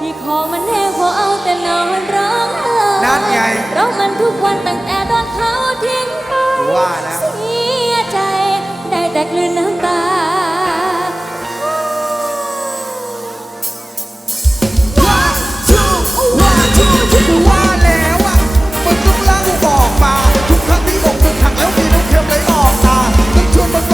ที่คอมันแห้งพอเอาแต่นอนร้องไห้นั่นไงร้องมันทุกวันตั้งแต่